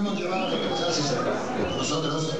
hemos llevado a nosotros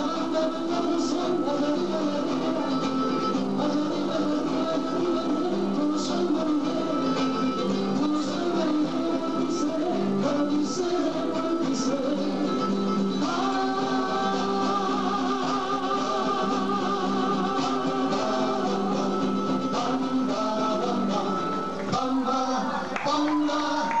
帮啊帮吧！啊